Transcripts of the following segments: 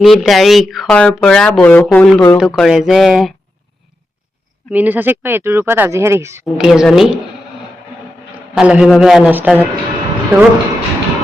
তিনি তাৰিখৰ পৰা বৰষুণ বৰষুণ কৰে যে। মিনু চাচিক মই এইটো ৰূপত আজিহে দেখিছোঁ। এজনী। আলহীৰ বাবে নাস্তা ত'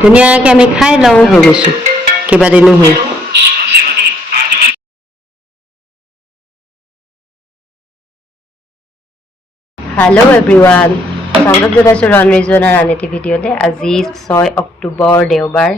ধুনীয়াকৈ আমি খাই লওঁ। হৈ গৈছোঁ। কেইবাদিনো হ'ল। হেল্ল' এভৰিৱান স্বাগতম জনাইছোঁ ৰণ ৰিজুৱানা ৰাণীতি ভিডিঅ'তে আজি ছয় অক্টোবৰ দেওবাৰ।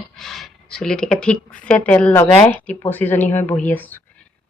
চুলিটিকে ঠিকছে তেল লগাই টিপচিজনী হৈ বহি আছোঁ।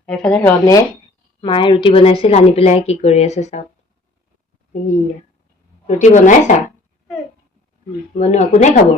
এইফালে ৰনে মায়ে ৰুটি বনাইছিল, আনি পেলাই কি কৰি আছে চাওক। ৰুটি বনাইছা বনোৱা, কোনে খাব?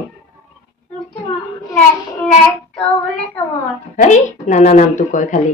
নানা নামটো কয় খালি।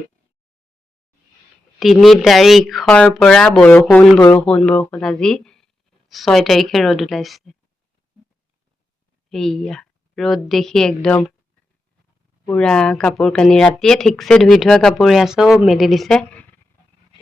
তিনি তাৰিখৰ পৰা বৰষুণ বৰষুণ বৰষুণ। আজি ছয় তাৰিখে ৰ'দ ওলাইছে। এইয়া, ৰ'দ দেখি একদম পুৰা কাপোৰ কানি ৰাতিয়ে ঠিকছে ধুই থোৱা কাপোৰ এয়া চব মেলি দিছে।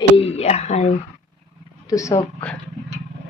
এইয়া আৰু তুচক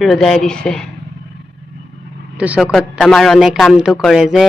ৰ'দাই দিছে। তুচকত আমাৰ ৰনে কামটো কৰে যে।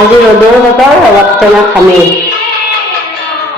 আজি ৰ'দৰ বতৰ অলপ টেঙা খামেই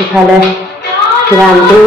ইফালে গানটো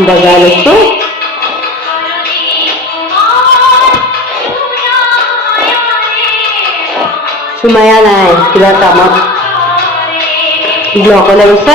বজাই লৈছোঁ চুমায়া নাই কিবা কামত। ব্লকলৈ গৈছে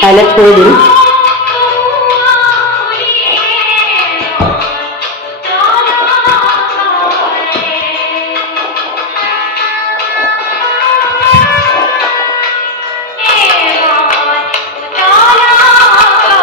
কাইলৈ থৈ দিম।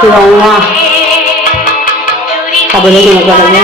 ৰঙা খাবলৈ কেনেকুৱা লাগে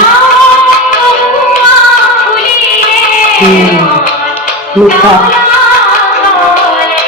মিঠা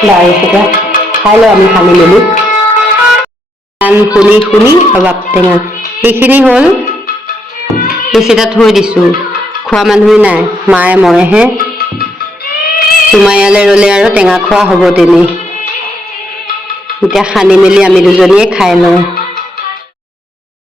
বাৰু তেতিয়া খাই আমি সানি মেলি গান শুনি শুনি অবাব টেঙা এইখিনি হ'ল বেছিটা থৈ দিছোঁ খোৱা মানুহ নাই মায়ে মইহে চুমায়ালৈ ৰ'লে আৰু টেঙা খোৱা হ'ব তেনেই এতিয়া সানি মেলি আমি দুজনীয়ে খাই লওঁ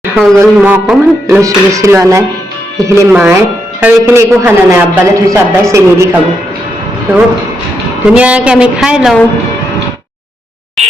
হৈ গ'ল মই অকণমান লৈছোঁ বেছি লোৱা নাই সেইখিনি মায়ে আৰু এইখিনি একো খানা নাই আব্বালৈ থৈছোঁ আব্বাই চেনি দি খাব ত' ধুনীয়াকৈ আমি খাই লওঁ।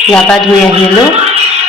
গা পা ধুই আহিলোঁ।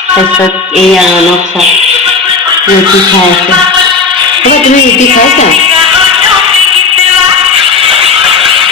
তাৰপিছত এই আৰণক চাওক ৰুটি খাই আছে। তুমি ৰুটি খাইছা?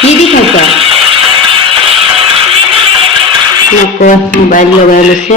কি দি খাইছা? আকৌ মোবাইল লগাই লৈছে।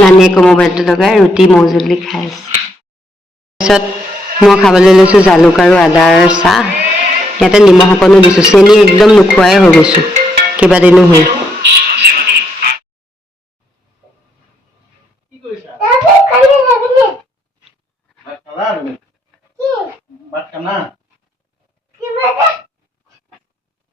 নানীয়েকো মোবাইলটো লগাই ৰুটি মৌজুলি খাই আছে। তাৰপিছত মই খাবলৈ লৈছোঁ জালুক আৰু আদাৰ চাহ। ইয়াতে নিমখ অকণো দিছোঁ চেনি একদম নোখোৱাই হৈ গৈছোঁ কেইবাদিনো হ'ল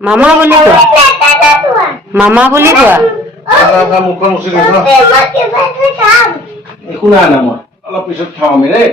মামা বুলি কোৱা মামা বুলি কোৱা আদা আদা মুখখন মুচি দিছ একো নাই না মই অলপ পিছত খাওঁ আমি দেই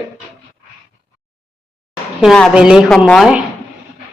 সেয়া আবেলি সময়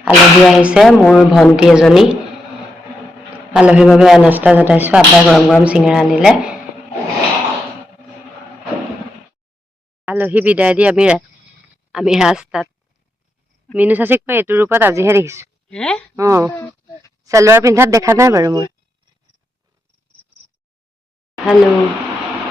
আলহী আহিছে মোৰ ভণ্টি এজনী আলহীৰ বাবে নাস্তা জটাইছোঁ আব্বাই গৰম গৰম চিঙৰা আনিলে আলহী বিদায় দি আমি আমি ৰাস্তাত মিনু চাচিক মই এইটো ৰূপত আজিহে দেখিছোঁ অঁ চেলোৱাৰ পিন্ধাত দেখা নাই বাৰু মই হেল্ল'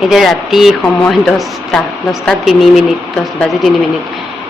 এতিয়া ৰাতি সময় দহটা দহটা তিনি মিনিট দহ বাজি তিনি মিনিট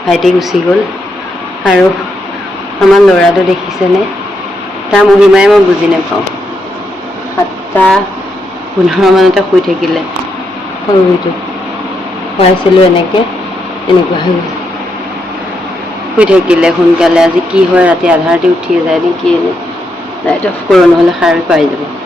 ভাইটি গুচি গ'ল আৰু আমাৰ ল'ৰাটো দেখিছেনে তাৰ মহিমাই মই বুজি নাপাওঁ সাতটা পোন্ধৰ মানতে শুই থাকিলে সৰুটো খুৱাইছিলোঁ এনেকৈ এনেকুৱা হৈ গ'ল শুই থাকিলে সোনকালে আজি কি হয় ৰাতি আধাৰতে উঠিয়ে যায় নে কি লাইট অফ কৰোঁ নহ'লে সাৰ পাই যাব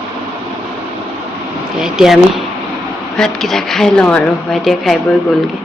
এতিয়া- এতিয়া আমি ভাতকেইটা খাই লওঁ আৰু ভাইটিয়ে খাই বৈ গ'লগৈ।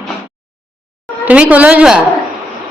তুমি ক'লৈ যোৱা?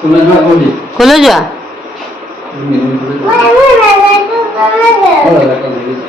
তুমি যোৱা ক'লি? ক'লৈ যোৱা?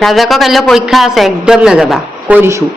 ৰাজাকৰ কাইলৈ পৰীক্ষা আছে একদম নাযাবা কৈ দিছোঁ।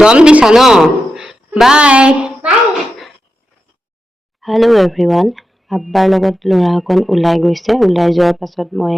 দম দিছা ন? বাই। হেল্ল' এভৰিৱান আব্বাৰ লগত ল'ৰা অকণ ওলাই গৈছে। ওলাই যোৱাৰ পাছত মই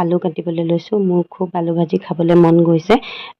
আলু কাটিবলৈ লৈছোঁ। মোৰ খুব আলু ভাজি খাবলৈ মন গৈছে।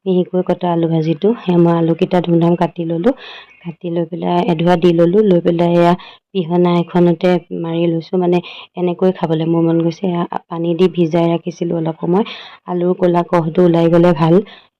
মিহিকৈ কটা আলু ভাজিটো। সেয়া মই আলুকেইটা ধুমধাম কাটি ল'লোঁ। কাটি লৈ পেলাই এডোৱা দি ল'লোঁ। লৈ পেলাই এয়া পিহনা এখনতে মাৰি লৈছোঁ। মানে এনেকৈ খাবলৈ মোৰ মন গৈছে। পানী দি ভিজাই ৰাখিছিলোঁ অলপ সময়। আলুৰ ক'লা কহটো ওলাই গ'লে ভাল।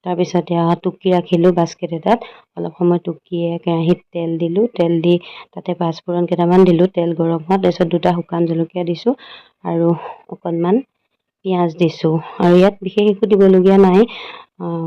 তাৰপিছত টুকি ৰাখিলোঁ বাস্কেট এটাত। অলপ সময় টুকিয়ে কেৰাহীত তেল দিলোঁ। তেল দি তাতে পাঁচফোৰণ কেইটামান দিলোঁ তেল গৰম হোৱা তাৰপিছত দুটা শুকান জলকীয়া দিছোঁ আৰু অকণমান পিঁয়াজ দিছোঁ। আৰু ইয়াত বিশেষ একো দিবলগীয়া নাই।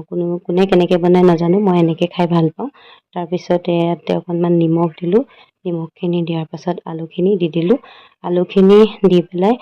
কোনো কোনে কেনেকৈ বনাই নাজানো মই এনেকৈ খাই ভাল পাওঁ। তাৰপিছতে ইয়াতে অকণমান নিমখ দিলোঁ। নিমখখিনি দিয়াৰ পাছত আলুখিনি দি দিলোঁ। আলুখিনি দি পেলাই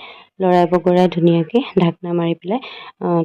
লৰাই বগৰাই ধুনীয়াকৈ ঢাকনা মাৰি পেলাই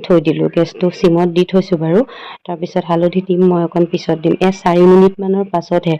থৈ দিলোঁ। গেছটো চিমত দি থৈছোঁ বাৰু। তাৰপিছত হালধি দিম মই অকণ পিছত দিম। এয়া চাৰি মিনিটমানৰ পাছতহে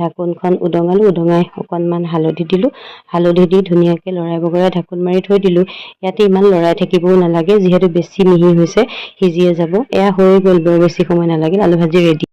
ঢাকোনখন উদঙালোঁ উদঙাই অকণমান হালধি দিলোঁ। হালধি দি ধুনীয়াকৈ লৰাই বগৰাই ঢাকোন মাৰি থৈ দিলোঁ। ইয়াতে ইমান লৰাই থাকিবও নালাগে যিহেতু বেছি মিহি হৈছে সিজিয়ে যাব। এয়া হৈ গ'ল বৰ বেছি সময় নালাগিল। আলু ভাজি ৰেডি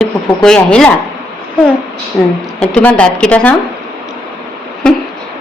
ফুফু কৰি আহিলা? উম, এই তোমাৰ দাঁতকেইটা চাওঁ?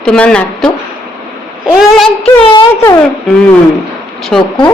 তোমাৰ নাকটো? চকু?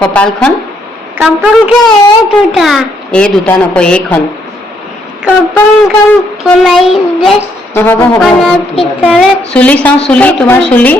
কপালখন? এই দুটা। নকয় এইখন। অ, হ'ব হ'ব চুলি চাওঁ চুলি তোমাৰ চুলি?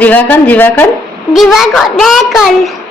জিভাখন জিভাখন? অঁ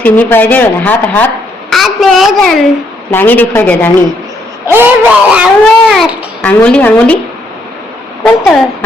চিনি পাই দে হাত হাত। দাঙি দেখুৱাই দে দাঙি আঙুলি আঙুলি।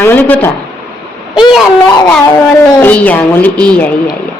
আঙুলি ক'তা? এইয়া আঙুলি। ইয়া ইয়া ইয়া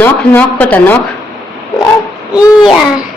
নখ নখ ক'তা নখ?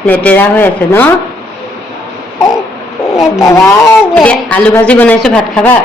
লেতেৰা হৈ আছে ন? আলু ভাজি বনাইছো ভাত খাবা?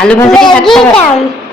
আলু ভাজি ভাত খাবা।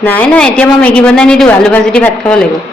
নাই নাই এতিয়া মই মেগী বনাই নিদিওঁ আলু ভাজি দি ভাত খাব লাগিব।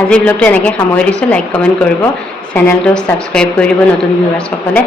আজিৰ ব্লগটো এনেকৈ সামৰি দিছোঁ লাইক কমেণ্ট কৰিব। চেনেলটো ছাবস্ক্ৰাইব কৰি দিব নতুন ভিউৱাৰ্ছসকলে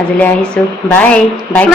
আজিলৈ আহিছোঁ। Bye bye.